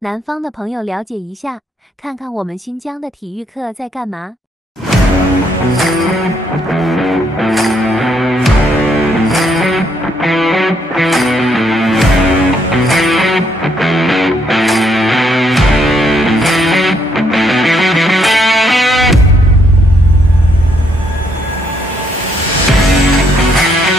南方的朋友了解一下看看我们新疆的体育课在干嘛。